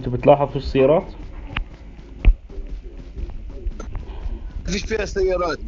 انت بتلاحظ في السيارات؟ فيش فيها سيارات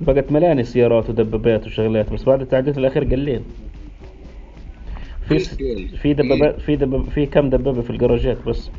بقت مليانة سيارات ودبابات وشغلات بس بعد التعديل الأخير قلين في؟ في دبابات في دباب في كم دبابة في الجراجات بس.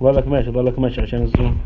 ضلك ماشي ضلك ماشي عشان الزوم.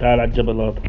تعال على الجبل هذا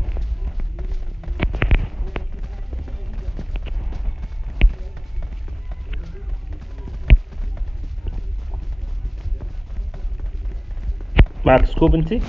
معك سكوب انتي؟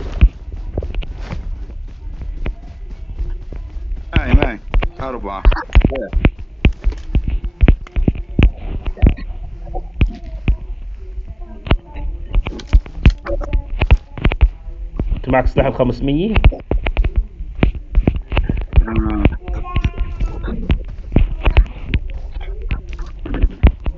معي معي أربعة انت معك سلاح ال 500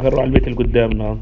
تاخر روح البيت اللي قدامنا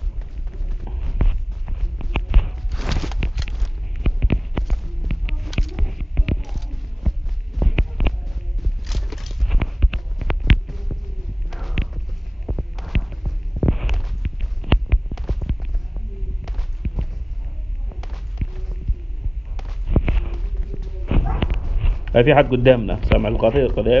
في حد قدامنا. سامع القضية قضية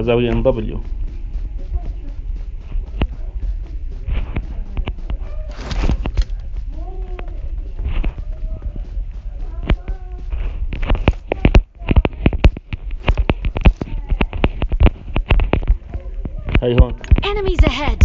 زاوية ان دبليو هاي هون. Enemies ahead!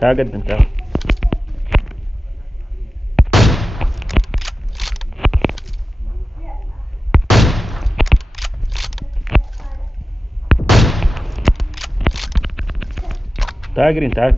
تعال قدم تعال. تعال جرين تعال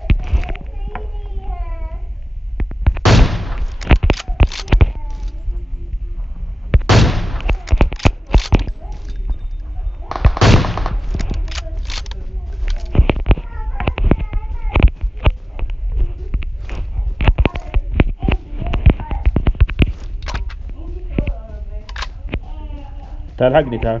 تعال حقني تعال.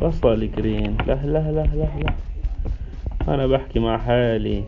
وصل جرين لا لا لا لا لا. أنا بحكي مع حالي.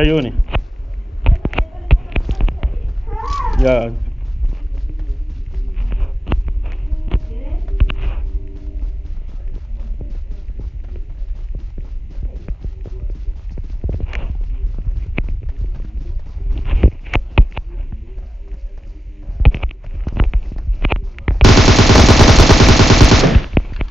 районе. Я